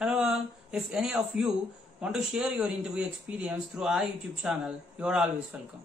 Hello all. If any of you want to share your interview experience through our YouTube channel, you are always welcome.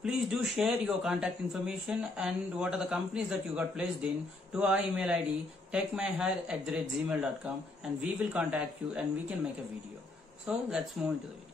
Please do share your contact information and what are the companies that you got placed in to our email ID techmyhire at the and we will contact you and we can make a video. So let's move into the video.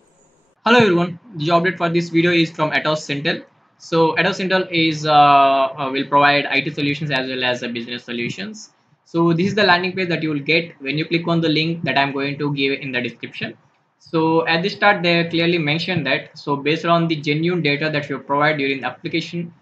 Hello everyone, the update for this video is from Atos Syntel. So Atos Syntel is uh, uh, will provide IT solutions as well as uh, business solutions. So this is the landing page that you will get when you click on the link that I'm going to give in the description. So at the start they clearly mentioned that so based on the genuine data that you provide during the application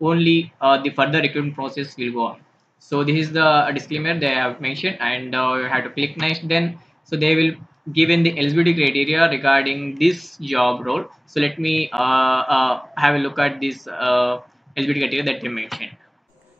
only uh, the further recruitment process will go on. So this is the disclaimer they have mentioned and uh, you have to click next then so they will given the eligibility criteria regarding this job role so let me uh, uh, have a look at this uh, eligibility criteria that they mentioned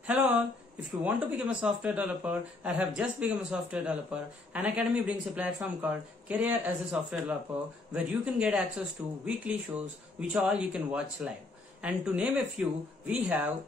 Hello. If you want to become a software developer or have just become a software developer, Unacademy brings a platform called Career as a Software Developer where you can get access to weekly shows which all you can watch live. And to name a few, we have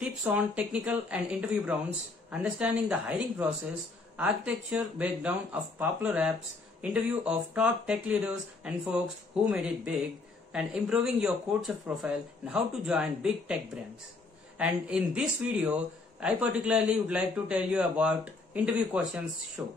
tips on technical and interview rounds, understanding the hiring process, architecture breakdown of popular apps, interview of top tech leaders and folks who made it big, and improving your CodeChef profile and how to join big tech brands. And in this video, I particularly would like to tell you about interview questions show.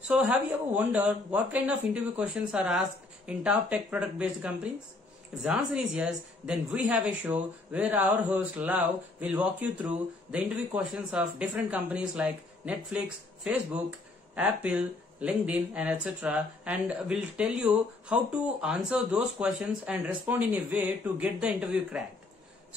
So have you ever wondered what kind of interview questions are asked in top tech product based companies? If the answer is yes, then we have a show where our host Love will walk you through the interview questions of different companies like Netflix, Facebook, Apple, LinkedIn and etc. and will tell you how to answer those questions and respond in a way to get the interview cracked.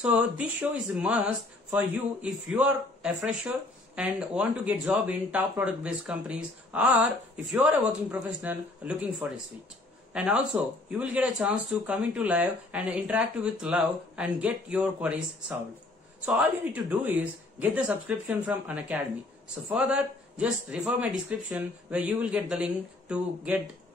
So this show is a must for you if you are a fresher and want to get job in top product based companies or if you are a working professional looking for a switch. And also you will get a chance to come into live and interact with love and get your queries solved. So all you need to do is get the subscription from Unacademy. So for that just refer my description where you will get the link to get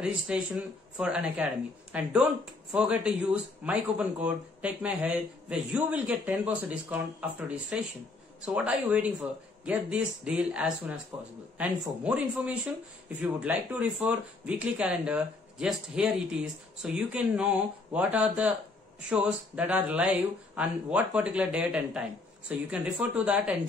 registration for Unacademy. And don't forget to use my coupon code TECH MY HIRE where you will get 10% discount after registration. So what are you waiting for? Get this deal as soon as possible. And for more information if you would like to refer weekly calendar just here it is so you can know what are the shows that are live on what particular date and time. So you can refer to that and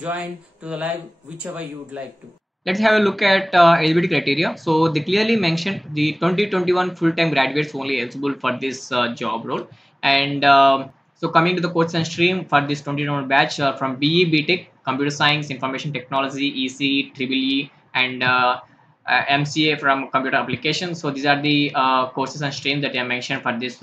join to the live whichever you would like to let's have a look at uh, eligibility criteria. So they clearly mentioned the 2021 full-time graduates only eligible for this uh, job role. And um, so coming to the course and stream for this 2021 batch uh, from BE BTech computer science information technology EC triple E and uh, uh, MCA from computer applications so these are the uh, courses and streams that I mentioned for this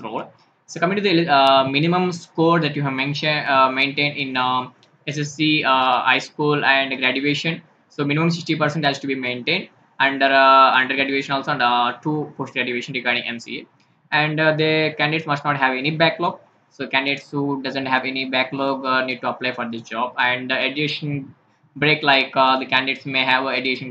role. So coming to the minimum score that you have mentioned maintained in um, SSC high school and graduation so minimum 60% has to be maintained under uh, under graduation also and uh, two post graduation regarding MCA and uh, the candidates must not have any backlog. So candidates who doesn't have any backlog uh, need to apply for this job. And uh, education break like uh, the candidates may have an education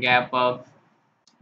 gap uh,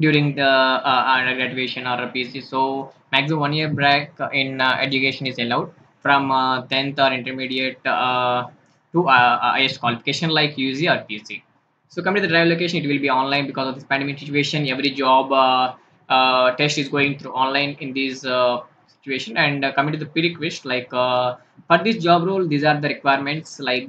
during the uh, graduation or a PC so maximum one year break in education is allowed from 10th or intermediate to uh, IS qualification like UG or PC so coming to the drive location it will be online because of this pandemic situation. Every job uh, uh, test is going through online in this uh, situation. And uh, coming to the prerequisite like uh, for this job role these are the requirements like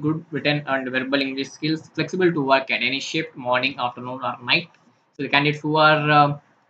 good written and verbal english skills flexible to work at any shift morning afternoon or night. So the candidates who are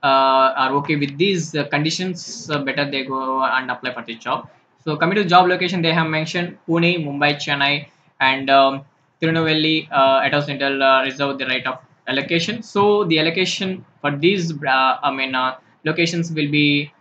uh, are okay with these conditions better they go and apply for this job. So coming to the job location they have mentioned pune mumbai chennai and um, Tirunelveli uh, Atos Syntel uh, reserve the right of allocation. So the allocation for these uh, I mean uh, locations will be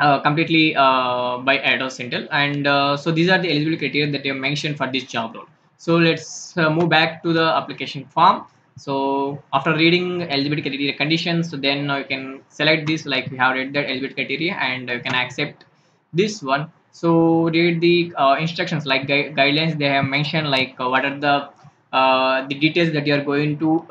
uh, completely uh, by Atos Syntel and uh, so these are the eligibility criteria that you mentioned for this job role. So let's uh, move back to the application form. So after reading eligibility criteria conditions, so then you can select this like we have read the eligibility criteria and you can accept this one so read the uh, instructions. Like gui guidelines they have mentioned like uh, what are the uh, the details that you are going to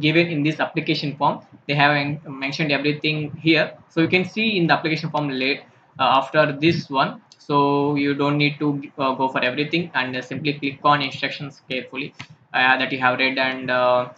give it in this application form. They have mentioned everything here. So you can see in the application form late uh, after this one. So you don't need to uh, go for everything and uh, simply click on instructions carefully that you have read and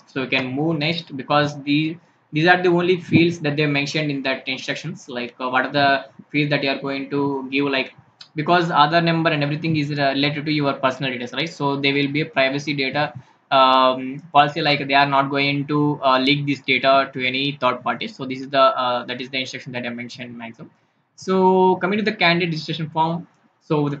so you can move next because the these are the only fields that they mentioned in that instructions. Like what are the fields that you are going to give like because Aadhaar number and everything is related to your personal data right? So they will be a privacy data um, policy like they are not going to uh, leak this data to any third party. So this is the uh, that is the instruction that i mentioned maximum. So coming to the candidate registration form. So the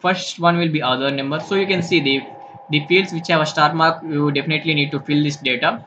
first one will be Aadhaar number. So you can see the the fields which have a star mark you definitely need to fill this data.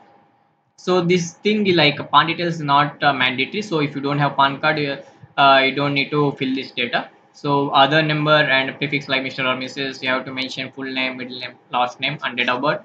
So this thing like pan details is not uh, mandatory. So if you don't have pan card you, uh, you don't need to fill this data so Aadhaar number and prefix like mr or mrs you have to mention full name middle name last name and date of birth.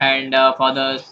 And uh, father's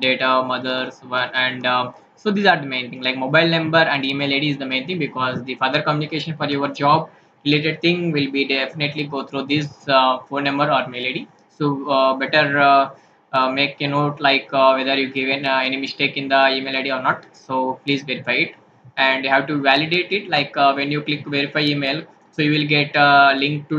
data mothers one and uh, so these are the main thing. Like mobile number and email id is the main thing because the further communication for your job related thing will be definitely go through this uh, phone number or mail id so uh, better uh, uh, make a note like uh, whether you given any mistake in the email id or not. So please verify it. And you have to validate it like when you click verify email so you will get a link to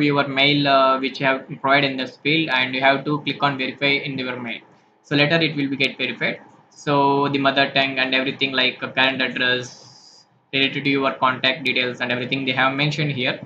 your mail uh, which you have provided in this field and you have to click on verify in your mail. So later it will be get verified. So the mother tongue and everything like current address related to your contact details and everything they have mentioned here.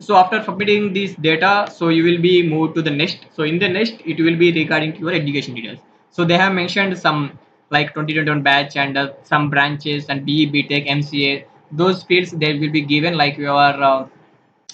So after submitting this data so you will be moved to the next. So in the next it will be regarding to your education details. So they have mentioned some like 2021 batch and uh, some branches and BE, BTech, MCA those fields they will be given like your uh,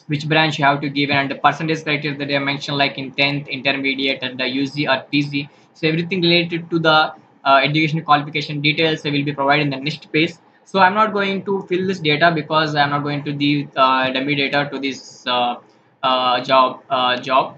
which branch you have to give and the percentage criteria that they mentioned like in 10th intermediate and the UG or PG so everything related to the uh, education qualification details will be provided in the next page so i'm not going to fill this data because i'm not going to give uh, dummy data to this uh, uh, job uh, job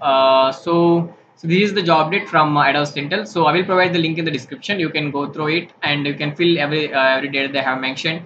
so so this is the job date from uh, Atos Syntel. So I will provide the link in the description. You can go through it and you can fill every uh, every data they have mentioned